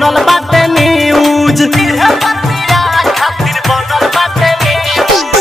बनल बाटे न्यूज़।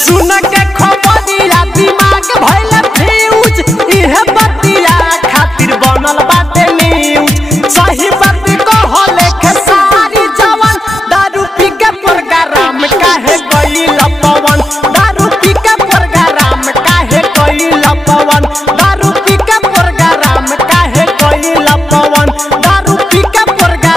सुन के खबरिया दिमाग भइल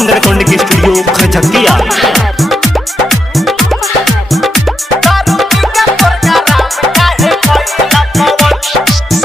रेकॉर्डिंग के स्टूडियो खजकिया दारू पी के प्रोग्राम काहे गइल पवन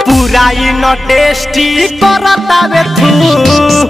पूरा इन टेस्टी करतावे थू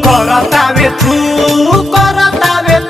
करतावे थू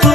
थू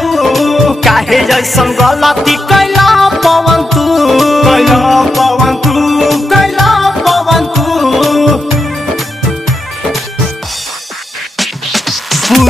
काहे जैसन गलती कैला पवन तू। कैला पवन तू।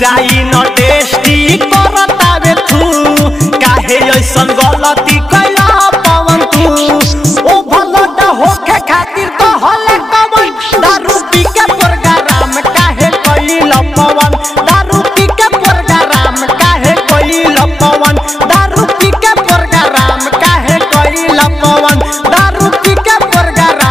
पूरा न टेस्टी करता करतावे तू काहे ऐसन गलती कैला पवन तू ओ भलट होखे खातिर कहले कवन दारू पी के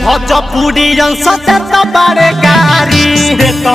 भोजपुरी सते तो बारे गारी तो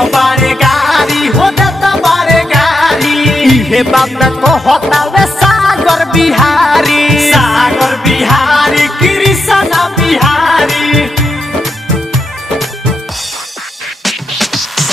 गारी हो दे तो बारे गारी इहे बात कहता वे सागर बिहारी। सागर बिहारी कृष्ण बिहारी।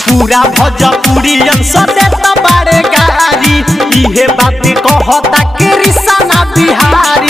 पूरा भोजपुरी तो बारे गारी इहे बात कहता कृष्ण बिहारी।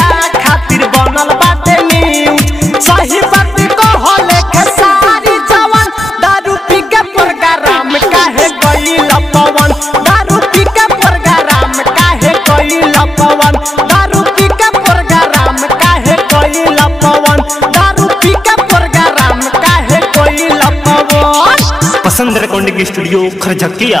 स्टूडियो खरझकिया